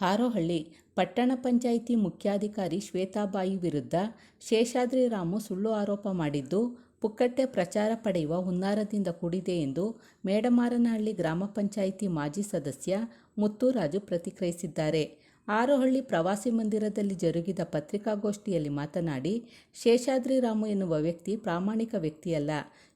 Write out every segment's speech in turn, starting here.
ಹಾರೋಹಳ್ಳಿ ಪಟ್ಟಣ ಪಂಚಾಯಿತಿ ಮುಖ್ಯಾಧಿಕಾರಿ ಶ್ವೇತಾಬಾಯಿ ವಿರುದ್ಧ ಶೇಷಾದ್ರಿ ರಾಮು ಸುಳ್ಳು ಆರೋಪ ಮಾಡಿದ್ದು, ಪುಕ್ಕಟ್ಟೆ ಪ್ರಚಾರ ಪಡೆಯುವ ಹುನ್ನಾರದಿಂದ ಕೂಡಿದೆ ಎಂದು ಮೇಡಮಾರನಹಳ್ಳಿ ಗ್ರಾಮ ಪಂಚಾಯಿತಿ ಮಾಜಿ ಸದಸ್ಯ ಮುತ್ತುರಾಜು ಪ್ರತಿಕ್ರಿಯಿಸಿದ್ದಾರೆ. ಹಾರೋಹಳ್ಳಿ ಪ್ರವಾಸಿ ಮಂದಿರದಲ್ಲಿ ಜರುಗಿದ ಪತ್ರಿಕಾಗೋಷ್ಠಿಯಲ್ಲಿ ಮಾತನಾಡಿ, ಶೇಷಾದ್ರಿ ರಾಮು ಎನ್ನುವ ವ್ಯಕ್ತಿ ಪ್ರಾಮಾಣಿಕ ವ್ಯಕ್ತಿಯಲ್ಲ.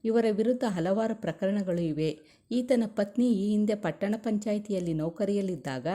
ಇವರ ವಿರುದ್ಧ ಹಲವಾರು ಪ್ರಕರಣಗಳು ಇವೆ. ಈತನ ಪತ್ನಿ ಈ ಹಿಂದೆ ಪಟ್ಟಣ ಪಂಚಾಯಿತಿಯಲ್ಲಿ ನೌಕರಿಯಲ್ಲಿದ್ದಾಗ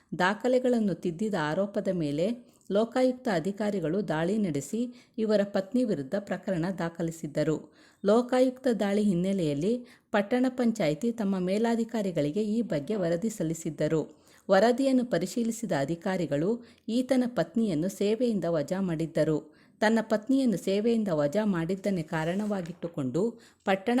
ದಾಖಲೆಗಳನ್ನು ತಿದ್ದಿದ ಆರೋಪದ ಮೇಲೆ ಲೋಕಾಯುಕ್ತ ಅಧಿಕಾರಿಗಳು ದಾಳಿ ನಡೆಸಿ ಇವರ ಪತ್ನಿ ವಿರುದ್ಧ ಪ್ರಕರಣ ದಾಖಲಿಸಿದ್ದರು. ಲೋಕಾಯುಕ್ತ ದಾಳಿ ಹಿನ್ನೆಲೆಯಲ್ಲಿ ಪಟ್ಟಣ ಪಂಚಾಯಿತಿ ತಮ್ಮ ಮೇಲಾಧಿಕಾರಿಗಳಿಗೆ ಈ ಬಗ್ಗೆ ವರದಿ ಸಲ್ಲಿಸಿದ್ದರು. ವರದಿಯನ್ನು ಪರಿಶೀಲಿಸಿದ ಅಧಿಕಾರಿಗಳು ಈತನ ಪತ್ನಿಯನ್ನು ಸೇವೆಯಿಂದ ವಜಾ ಮಾಡಿದ್ದರು. ತನ್ನ ಪತ್ನಿಯನ್ನು ಸೇವೆಯಿಂದ ವಜಾ ಮಾಡಿದ್ದನ್ನೇ ಕಾರಣವಾಗಿಟ್ಟುಕೊಂಡು ಪಟ್ಟಣ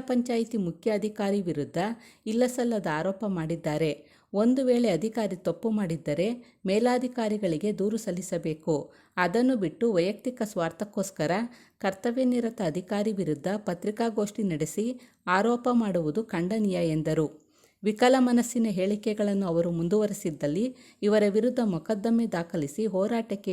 ಪಂಚಾಯಿತಿ ಮುಖ್ಯ ಅಧಿಕಾರಿ ವಿರುದ್ಧ ಇಲ್ಲಸಲ್ಲದ ಆರೋಪ ಮಾಡಿದ್ದಾರೆ. ಒಂದು ವೇಳೆ ಅಧಿಕಾರಿ ತಪ್ಪು ಮಾಡಿದ್ದರೆ ಮೇಲಾಧಿಕಾರಿಗಳಿಗೆ ದೂರು ಸಲ್ಲಿಸಬೇಕು. ಅದನ್ನು ಬಿಟ್ಟು ವೈಯಕ್ತಿಕ ಸ್ವಾರ್ಥಕ್ಕೋಸ್ಕರ ಕರ್ತವ್ಯನಿರತ ಅಧಿಕಾರಿ ವಿರುದ್ಧ ಪತ್ರಿಕಾಗೋಷ್ಠಿ ನಡೆಸಿ ಆರೋಪ ಮಾಡುವುದು ಖಂಡನೀಯ ಎಂದರು. ವಿಕಲ ಮನಸ್ಸಿನ ಹೇಳಿಕೆಗಳನ್ನು ಅವರು ಮುಂದುವರೆಸಿದ್ದಲ್ಲಿ ಇವರ ವಿರುದ್ಧ ಮೊಕದ್ದಮೆ ದಾಖಲಿಸಿ ಹೋರಾಟಕ್ಕೆ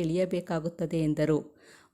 ಇಳಿಯಬೇಕಾಗುತ್ತದೆ ಎಂದರು.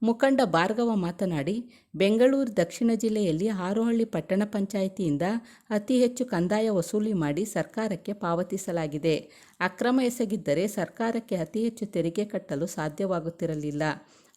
ಮುಖಂಡ ಭಾರ್ಗವ ಮಾತನಾಡಿ, ಬೆಂಗಳೂರು ದಕ್ಷಿಣ ಜಿಲ್ಲೆಯಲ್ಲಿ ಹಾರೋಹಳ್ಳಿ ಪಟ್ಟಣ ಪಂಚಾಯಿತಿಯಿಂದ ಅತಿ ಹೆಚ್ಚು ಕಂದಾಯ ವಸೂಲಿ ಮಾಡಿ ಸರ್ಕಾರಕ್ಕೆ ಪಾವತಿಸಲಾಗಿದೆ. ಅಕ್ರಮ ಎಸಗಿದ್ದರೆ ಸರ್ಕಾರಕ್ಕೆ ಅತಿ ಹೆಚ್ಚು ತೆರಿಗೆ ಕಟ್ಟಲು ಸಾಧ್ಯವಾಗುತ್ತಿರಲಿಲ್ಲ.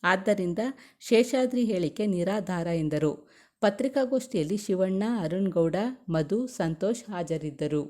ಆದ್ದರಿಂದ ಶೇಷಾದ್ರಿ ಹೇಳಿಕೆ ನಿರಾಧಾರ ಎಂದರು. ಪತ್ರಿಕಾಗೋಷ್ಠಿಯಲ್ಲಿ ಶಿವಣ್ಣ ಅರುಣ್ ಗೌಡ ಮಧು, ಸಂತೋಷ್ ಹಾಜರಿದ್ದರು.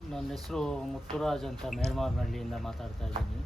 ನನ್ನ ಹೆಸರು ಮುತ್ತುರಾಜ್ ಅಂತ ಮೇಲ್ಮಾರ್ನಹಳ್ಳಿಯಿಂದ ಮಾತಾಡ್ತಾ ಇದ್ದೀನಿ.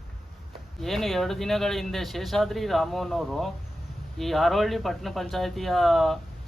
ಏನು ಎರಡು ದಿನಗಳ ಹಿಂದೆ ಶೇಷಾದ್ರಿ ರಾಮೋನವರು ಈ ಆರೋಹಳ್ಳಿ ಪಟ್ಟಣ ಪಂಚಾಯಿತಿಯ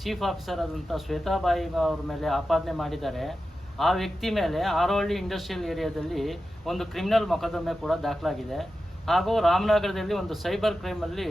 ಚೀಫ್ ಆಫೀಸರ್ ಆದಂಥ ಶ್ವೇತಾಬಾಯಿ ಅವ್ರ ಮೇಲೆ ಆಪಾದನೆ ಮಾಡಿದ್ದಾರೆ. ಆ ವ್ಯಕ್ತಿ ಮೇಲೆ ಆರೋಹಳ್ಳಿ ಇಂಡಸ್ಟ್ರಿಯಲ್ ಏರಿಯಾದಲ್ಲಿ ಒಂದು ಕ್ರಿಮಿನಲ್ ಮೊಕದ್ದಮೆ ಕೂಡ ದಾಖಲಾಗಿದೆ. ಹಾಗೂ ರಾಮನಗರದಲ್ಲಿ ಒಂದು ಸೈಬರ್ ಕ್ರೈಮಲ್ಲಿ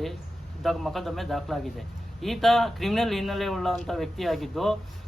ದ ಮೊಕದ್ದಮೆ ದಾಖಲಾಗಿದೆ. ಈತ ಕ್ರಿಮಿನಲ್ ಹಿನ್ನೆಲೆ ಉಳ್ಳಂಥ ವ್ಯಕ್ತಿಯಾಗಿದ್ದು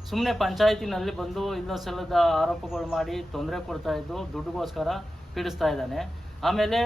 ಸುಮ್ಮನೆ ಪಂಚಾಯತಿನಲ್ಲಿ ಬಂದು ಇಲ್ಲ ಸಲ್ಲದ ಆರೋಪಗಳು ಮಾಡಿ ತೊಂದರೆ ಕೊಡ್ತಾ ಇದ್ದು, ದುಡ್ಡುಗೋಸ್ಕರ ಪೀಡಿಸ್ತಾ ಇದ್ದಾನೆ. ಆಮೇಲೆ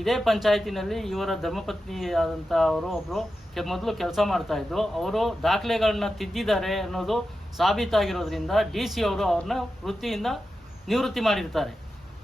ಇದೇ ಪಂಚಾಯತಿನಲ್ಲಿ ಇವರ ಧರ್ಮಪತ್ನಿ ಆದಂಥ ಅವರು ಒಬ್ಬರು ಮೊದಲು ಕೆಲಸ ಮಾಡ್ತಾ ಇದ್ದು, ಅವರು ದಾಖಲೆಗಳನ್ನ ತಿದ್ದಿದ್ದಾರೆ ಅನ್ನೋದು ಸಾಬೀತಾಗಿರೋದ್ರಿಂದ ಡಿ ಸಿ ಅವರು ಅವ್ರನ್ನ ವೃತ್ತಿಯಿಂದ ನಿವೃತ್ತಿ ಮಾಡಿರ್ತಾರೆ.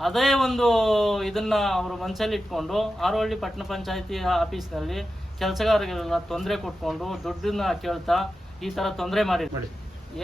ಅದೇ ಒಂದು ಇದನ್ನ ಅವರು ಮನಸ್ಸಲ್ಲಿ ಇಟ್ಕೊಂಡು ಆರೋಹಳ್ಳಿ ಪಟ್ಟಣ ಪಂಚಾಯತಿ ಆಫೀಸ್ನಲ್ಲಿ ಕೆಲಸಗಾರರಿಗೆಲ್ಲ ತೊಂದರೆ ಕೊಟ್ಕೊಂಡು ದುಡ್ಡನ್ನ ಕೇಳ್ತಾ ಈ ಥರ ತೊಂದರೆ ಮಾಡಿ.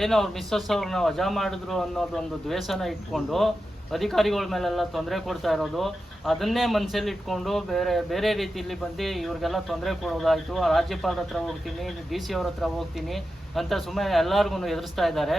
ಏನು ಅವ್ರು ಮಿಸ್ಸಸ್ ಅವ್ರನ್ನ ವಜಾ ಮಾಡಿದ್ರು ಅನ್ನೋದೊಂದು ದ್ವೇಷನ ಇಟ್ಕೊಂಡು ಅಧಿಕಾರಿಗಳ ಮೇಲೆಲ್ಲ ತೊಂದರೆ ಕೊಡ್ತಾ ಇರೋದು ಅದನ್ನೇ ಮನಸ್ಸಲ್ಲಿ ಇಟ್ಕೊಂಡು ಬೇರೆ ಬೇರೆ ರೀತಿಯಲ್ಲಿ ಬಂದು ಇವ್ರಿಗೆಲ್ಲ ತೊಂದರೆ ಕೊಡೋದಾಯಿತು ರಾಜ್ಯಪಾಲರ ಹತ್ರ ಹೋಗ್ತೀನಿ ಡಿ ಸಿ ಅವ್ರ ಹತ್ರ ಹೋಗ್ತೀನಿ ಅಂತ ಸುಮ್ಮನೆ ಎಲ್ಲರಿಗೂ ಎದುರಿಸ್ತಾ ಇದ್ದಾರೆ.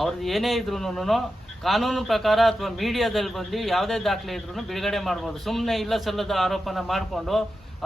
ಅವ್ರದ್ದು ಏನೇ ಇದ್ರೂ ಕಾನೂನು ಪ್ರಕಾರ ಅಥವಾ ಮೀಡಿಯಾದಲ್ಲಿ ಬಂದು ಯಾವುದೇ ದಾಖಲೆ ಇದ್ರೂ ಬಿಡುಗಡೆ ಮಾಡ್ಬೋದು. ಸುಮ್ಮನೆ ಇಲ್ಲ ಸಲ್ಲದ ಆರೋಪನ ಮಾಡಿಕೊಂಡು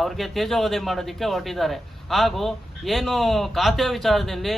ಅವ್ರಿಗೆ ತೇಜೋವಧೆ ಮಾಡೋದಕ್ಕೆ ಹೊರಟಿದ್ದಾರೆ. ಹಾಗೂ ಏನು ಖಾತೆ ವಿಚಾರದಲ್ಲಿ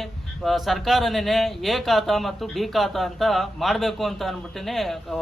ಸರ್ಕಾರನೇ ಎ ಖಾತಾ ಮತ್ತು ಬಿ ಖಾತಾ ಅಂತ ಮಾಡಬೇಕು ಅಂತ ಅಂದ್ಬಿಟ್ಟೇ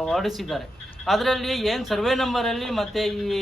ಹೊರಡಿಸಿದ್ದಾರೆ. ಅದರಲ್ಲಿ ಏನು ಸರ್ವೆ ನಂಬರಲ್ಲಿ ಮತ್ತು ಈ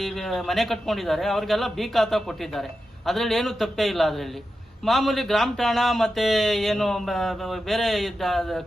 ಮನೆ ಕಟ್ಕೊಂಡಿದ್ದಾರೆ, ಅವ್ರಿಗೆಲ್ಲ ಬಿ ಖಾತ ಕೊಟ್ಟಿದ್ದಾರೆ. ಅದರಲ್ಲಿ ಏನು ತಪ್ಪೇ ಇಲ್ಲ ಅದರಲ್ಲಿ. ಮಾಮೂಲಿ ಗ್ರಾಮ ಠಾಣ ಮತ್ತು ಏನು ಬೇರೆ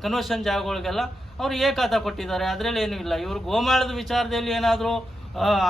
ಕನ್ವರ್ಷನ್ ಜಾಗಗಳಿಗೆಲ್ಲ ಅವರು ಎ ಖಾತ ಕೊಟ್ಟಿದ್ದಾರೆ. ಅದರಲ್ಲಿ ಏನೂ ಇಲ್ಲ. ಇವರು ಗೋಮಾಳದ ವಿಚಾರದಲ್ಲಿ ಏನಾದರೂ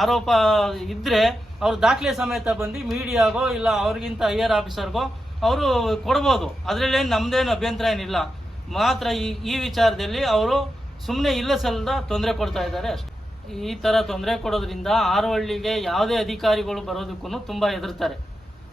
ಆರೋಪ ಇದ್ದರೆ ಅವರು ದಾಖಲೆ ಸಮೇತ ಬಂದು ಮೀಡಿಯಾಗೋ ಇಲ್ಲ ಅವ್ರಿಗಿಂತ ಹೈಯರ್ ಆಫೀಸರ್ಗೋ ಅವರು ಕೊಡ್ಬೋದು. ಅದರಲ್ಲಿ ಏನು ನಮ್ಮದೇನು ಅಭ್ಯಂತರ ಏನಿಲ್ಲ. ಮಾತ್ರ ಈ ಈ ವಿಚಾರದಲ್ಲಿ ಅವರು ಸುಮ್ಮನೆ ಇಲ್ಲ ಸಲ್ಲದ ತೊಂದರೆ ಕೊಡ್ತಾ ಇದ್ದಾರೆ ಅಷ್ಟೆ. ಈ ಥರ ತೊಂದರೆ ಕೊಡೋದ್ರಿಂದ ಆರೋಹಳ್ಳಿಗೆ ಯಾವುದೇ ಅಧಿಕಾರಿಗಳು ಬರೋದಕ್ಕೂ ತುಂಬ ಹೆದರ್ತಾರೆ.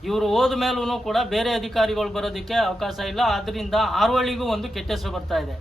ಇವರು ಹೋದ ಮೇಲೂ ಕೂಡ ಬೇರೆ ಅಧಿಕಾರಿಗಳು ಬರೋದಕ್ಕೆ ಅವಕಾಶ ಇಲ್ಲ. ಆದ್ದರಿಂದ ಆರೋಹಳ್ಳಿಗೂ ಒಂದು ಕೆಟ್ಟ ಹೆಸರು ಬರ್ತಾ ಇದೆ.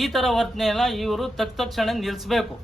ಈ ಥರ ವರ್ತನೆಯನ್ನ ಇವರು ತಕ್ಕ ತಕ್ಷಣ ನಿಲ್ಲಿಸ್ಬೇಕು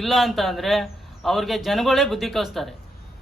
ಇಲ್ಲ ಅಂತ ಅಂದರೆ ಅವ್ರಿಗೆ ಜನಗಳೇ ಬುದ್ಧಿ ಕಲಿಸ್ತಾರೆ.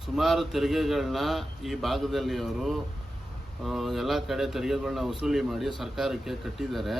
ಸುಮಾರು ತೆರಿಗೆಗಳನ್ನ ಈ ಭಾಗದಲ್ಲಿ ಅವರು ಎಲ್ಲ ಕಡೆ ತೆರಿಗೆಗಳನ್ನ ವಸೂಲಿ ಮಾಡಿ ಸರ್ಕಾರಕ್ಕೆ ಕಟ್ಟಿದ್ದಾರೆ.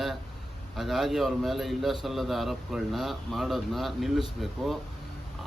ಹಾಗಾಗಿ ಅವ್ರ ಮೇಲೆ ಇಲ್ಲ ಸಲ್ಲದ ಆರೋಪಗಳನ್ನ ಮಾಡೋದನ್ನ ನಿಲ್ಲಿಸಬೇಕು.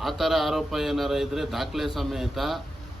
ಆ ಥರ ಆರೋಪ ಏನಾರ ಇದ್ದರೆ ದಾಖಲೆ ಸಮೇತ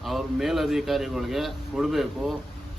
ಅವ್ರ ಮೇಲಧಿಕಾರಿಗಳಿಗೆ ಕೊಡಬೇಕು.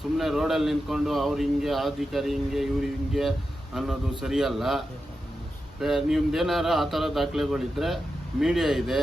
ಸುಮ್ಮನೆ ರೋಡಲ್ಲಿ ನಿಂತ್ಕೊಂಡು ಅವ್ರು ಹಿಂಗೆ ಆ ಅಧಿಕಾರಿ ಹಿಂಗೆ ಇವ್ರು ಹಿಂಗೆ ಅನ್ನೋದು ಸರಿಯಲ್ಲ. ನಿಮ್ದೇನಾರ ಆ ಥರ ದಾಖಲೆಗಳಿದ್ದರೆ ಮೀಡಿಯಾ ಇದೆ.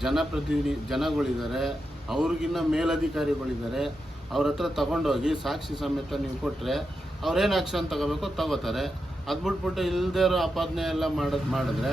ಜನಪ್ರತಿನಿಧಿ ಜನಗಳಿದ್ದಾರೆ ಅವ್ರಿಗಿನ್ನ ಮೇಲಧಿಕಾರಿಗಳಿದ್ದಾರೆ ಅವ್ರ ಹತ್ರ ತಗೊಂಡೋಗಿ ಸಾಕ್ಷಿ ಸಮೇತ ನೀವು ಕೊಟ್ಟರೆ ಅವ್ರೇನು ಆ್ಯಕ್ಷನ್ ತಗೋಬೇಕು ತಗೋತಾರೆ. ಅದು ಬಿಟ್ಬಿಟ್ಟು ಇಲ್ಲದೇ ಇರೋ ಆಪಾದನೆ ಎಲ್ಲ ಮಾಡೋದು ಮಾಡಿದ್ರೆ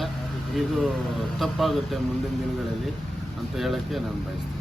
ಇದು ತಪ್ಪಾಗುತ್ತೆ ಮುಂದಿನ ದಿನಗಳಲ್ಲಿ ಅಂತ ಹೇಳೋಕ್ಕೆ ನಾನು ಬಯಸ್ತೀನಿ.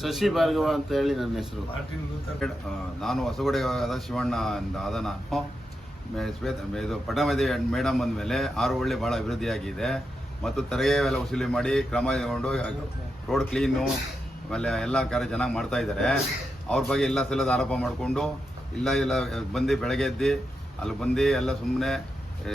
ಶಶಿ ಭಾರ್ಗವ ಅಂತ ಹೇಳಿ ನನ್ನ ಹೆಸರು. ನಾನು ಹೊಸಗುಡೆ ಆದ ಶಿವಣ್ಣ ಅಂತ ಆದ ನಾನು ಮೇ- ಶ್ವೇತ ಮೇ- ಇದು ಪಟಮದಿ ಮೇಡಮ್ ಅಂದಮೇಲೆ ಆರು ಒಳ್ಳೆ ಭಾಳ ಅಭಿವೃದ್ಧಿಯಾಗಿದೆ. ಮತ್ತು ತೆರಿಗೆ ಎಲ್ಲ ವಸೂಲಿ ಮಾಡಿ ಕ್ರಮ ತಗೊಂಡು ರೋಡ್ ಕ್ಲೀನು, ಆಮೇಲೆ ಎಲ್ಲ ಕಾರ್ಯ ಚೆನ್ನಾಗಿ ಮಾಡ್ತಾ ಇದ್ದಾರೆ. ಅವ್ರ ಬಗ್ಗೆ ಇಲ್ಲ ಸಲ್ಲದ ಆರೋಪ ಮಾಡಿಕೊಂಡು ಇಲ್ಲ ಇಲ್ಲ, ಬಂದು ಬೆಳಗ್ಗೆ ಎದ್ದು ಅಲ್ಲಿ ಬಂದು ಎಲ್ಲ ಸುಮ್ಮನೆ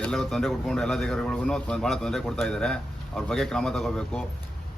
ಎಲ್ಲರೂ ತೊಂದರೆ ಕೊಟ್ಕೊಂಡು ಎಲ್ಲ ಅಧಿಕಾರಿಗಳಿಗೂ ಭಾಳ ತೊಂದರೆ ಕೊಡ್ತಾ ಇದ್ದಾರೆ. ಅವ್ರ ಬಗ್ಗೆ ಕ್ರಮ ತಗೋಬೇಕು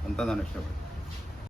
ಅಂತ ನಾನು ಇಷ್ಟಪಡ್ತೀನಿ.